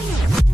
Fire!